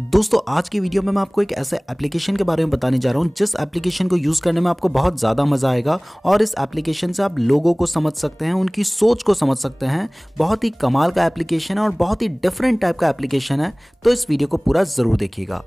दोस्तों, आज की वीडियो में मैं आपको एक ऐसे एप्लीकेशन के बारे में बताने जा रहा हूँ, जिस एप्लीकेशन को यूज़ करने में आपको बहुत ज़्यादा मज़ा आएगा और इस एप्लीकेशन से आप लोगों को समझ सकते हैं, उनकी सोच को समझ सकते हैं। बहुत ही कमाल का एप्लीकेशन है और बहुत ही डिफरेंट टाइप का एप्लीकेशन है तो इस वीडियो को पूरा ज़रूर देखिएगा।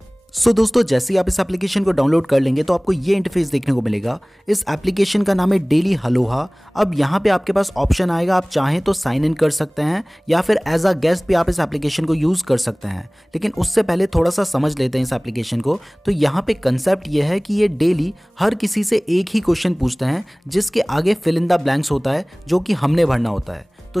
सो so, दोस्तों जैसे ही आप इस एप्लीकेशन को डाउनलोड कर लेंगे तो आपको ये इंटरफेस देखने को मिलेगा। इस एप्लीकेशन का नाम है डेली हलोहा अब यहाँ पे आपके पास ऑप्शन आएगा आप चाहें तो साइन इन कर सकते हैं या फिर एज अ गेस्ट भी आप इस एप्लीकेशन को यूज़ कर सकते हैं। लेकिन उससे पहले थोड़ा सा समझ लेते हैं इस एप्लीकेशन को। तो यहाँ पे कंसेप्ट ये है कि ये डेली हर किसी से एक ही क्वेश्चन पूछते हैं जिसके आगे फिल इन द ब्लैंक्स होता है जो कि हमने भरना होता है। तो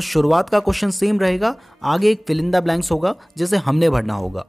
शुरुआत का क्वेश्चन सेम रहेगा आगे एक फिल इन द ब्लैंक्स होगा जिसे हमने भरना होगा।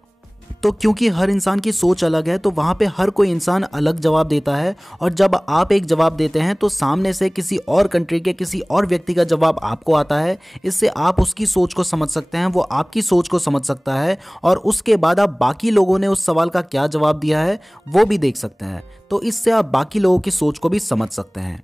तो क्योंकि हर इंसान की सोच अलग है तो वहाँ पे हर कोई इंसान अलग जवाब देता है। और जब आप एक जवाब देते हैं तो सामने से किसी और कंट्री के किसी और व्यक्ति का जवाब आपको आता है। इससे आप उसकी सोच को समझ सकते हैं, वो आपकी सोच को समझ सकता है। और उसके बाद आप बाकी लोगों ने उस सवाल का क्या जवाब दिया है, वो भी देख सकते हैं। तो इससे आप बाकी लोगों की सोच को भी समझ सकते हैं।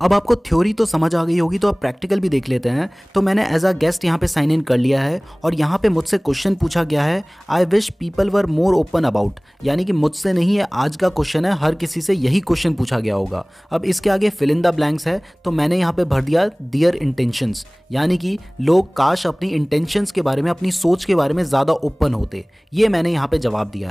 अब आपको थ्योरी तो समझ आ गई होगी तो आप प्रैक्टिकल भी देख लेते हैं। तो मैंने एज अ गेस्ट यहाँ पे साइन इन कर लिया है और यहाँ पे मुझसे क्वेश्चन पूछा गया है I wish people were more open about यानी कि मुझसे नहीं है, आज का क्वेश्चन है, हर किसी से यही क्वेश्चन पूछा गया होगा। अब इसके आगे फिल इन द ब्लैंक्स है तो मैंने यहाँ पे भर दिया दियर इंटेंशंस यानी कि लोग काश अपनी इंटेंशंस के बारे में, अपनी सोच के बारे में ज़्यादा ओपन होते। ये मैंने यहाँ पे जवाब दिया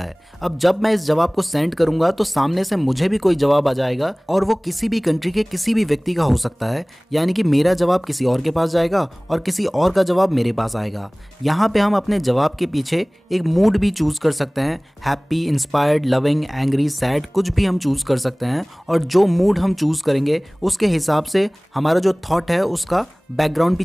है। अब जब मैं इस जवाब को सेंड करूँगा तो सामने से मुझे भी कोई जवाब आ जाएगा और वो किसी भी कंट्री के किसी भी व्यक्ति का हो सकता है, यानी कि मेरा जवाब किसी और के पास जाएगा और किसी और का जवाब मेरे पास आएगा। यहाँ पे हम अपने जवाब के पीछे एक मूड भी चूज़ कर सकते हैं happy inspired loving angry sad कुछ भी हम चूज़ कर सकते हैं और जो मूड हम चूज़ करेंगे, उसके हिसाब से हमारा जो थॉट है, उसका बैकग्राउंड भी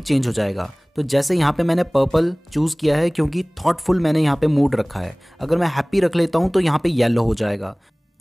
चेंज हो जाएगा। तो जैसे यहाँ पे मैंने पर्पल चूज़ किया है, क्योंकि थॉटफुल मैंने यहाँ पे मूड रखा है। अगर मैं हैप्पी रख लेता हूँ तो यहाँ पे येलो हो जाएगा।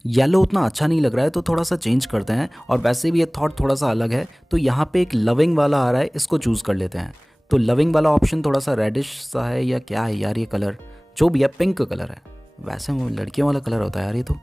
येलो उतना अच्छा नहीं लग रहा है तो थोड़ा सा चेंज करते हैं। और वैसे भी ये थॉट थोड़ा सा अलग है। तो यहाँ पे एक लविंग वाला आ रहा है, इसको चूज़ कर लेते हैं। तो लविंग वाला ऑप्शन थोड़ा सा रेडिश सा है या क्या है यार ये कलर जो भी है पिंक कलर है। वैसे लड़कियों वाला कलर होता है यार ये तो।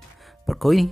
पर कोई नहीं।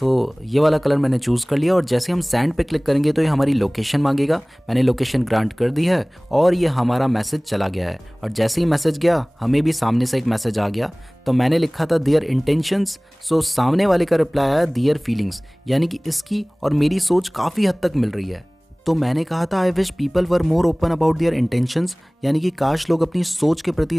तो ये वाला कलर मैंने चूज़ कर लिया और जैसे हम सेंड पे क्लिक करेंगे तो ये हमारी लोकेशन मांगेगा। मैंने लोकेशन ग्रांट कर दी है और ये हमारा मैसेज चला गया है। और जैसे ही मैसेज गया, हमें भी सामने से एक मैसेज आ गया। तो मैंने लिखा था दियर इंटेंशंस सो सामने वाले का रिप्लाई आया दियर फीलिंग्स यानी कि इसकी और मेरी सोच काफ़ी हद तक मिल रही है। तो मैंने कहा था I wish people were more open about their intentions यानी कि काश लोग अपनी सोच के प्रति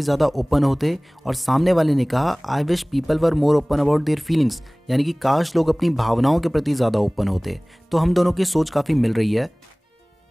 ज़्यादा ओपन होते। और सामने वाले ने कहा I wish people were more open about their feelings यानी कि काश लोग अपनी भावनाओं के प्रति ज़्यादा ओपन होते। तो हम दोनों की सोच काफ़ी मिल रही है।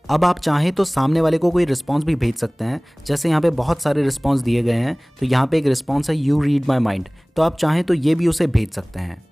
अब आप चाहें तो सामने वाले को कोई रिस्पॉन्स भी भेज सकते हैं। जैसे यहाँ पे बहुत सारे रिस्पॉन्स दिए गए हैं तो यहाँ पे एक रिस्पॉन्स है यू रीड माई माइंड तो आप चाहें तो ये भी उसे भेज सकते हैं।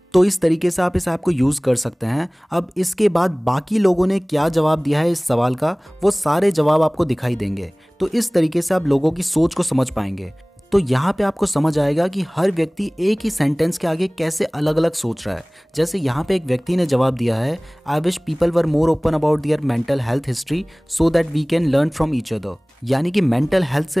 तो इस तरीके से आप इस ऐप को यूज़ कर सकते हैं। अब इसके बाद बाकी लोगों ने क्या जवाब दिया है इस सवाल का, वो सारे जवाब आपको दिखाई देंगे। तो इस तरीके से आप लोगों की सोच को समझ पाएँगे। तो यहाँ पे आपको समझ आएगा कि हर व्यक्ति एक ही सेंटेंस के आगे कैसे अलग अलग सोच रहा है। जैसे यहाँ पे एक व्यक्ति ने जवाब दिया है I wish people were more open about their mental health history so that we can learn from each other यानी कि मेंटल हेल्थ से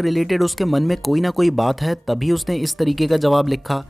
रिलेटेड उसके मन में कोई ना कोई बात है, तभी उसने इस तरीके का जवाब लिखा।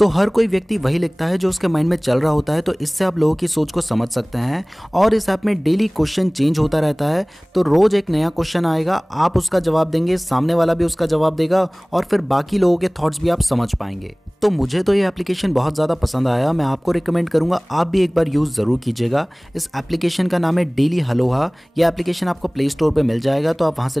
तो हर कोई व्यक्ति वही लिखता है जो उसके माइंड में चल रहा होता है तो इससे आप लोगों की सोच को समझ सकते हैं और इस ऐप में डेली क्वेश्चन चेंज होता रहता है। तो रोज एक नया क्वेश्चन आएगा, आप उसका जवाब देंगे, सामने वाला भी उसका जवाब देगा और फिर बाकी लोगों के थॉट्स भी आप समझ पाएँगे। तो मुझे तो ये एप्लीकेशन बहुत ज़्यादा पसंद आया। मैं आपको रिकमेंड करूँगा, आप भी एक बार यूज़ ज़रूर कीजिएगा। इस एप्लीकेशन का नाम है डेली हलोहा यह एप्लीकेशन आपको प्ले स्टोर पर मिल जाएगा तो आप वहाँ से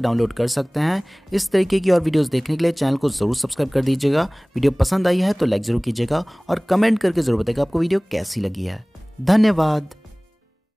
डाउनलोड कर सकते हैं। इस तरीके की और वीडियोज़ देखने के लिए चैनल को ज़रूर सब्सक्राइब कर दीजिएगा। वीडियो पसंद आई है तो लाइक ज़रूर कीजिएगा और कमेंट करके ज़रूर बताएगा आपको वीडियो कैसी लगी है। धन्यवाद।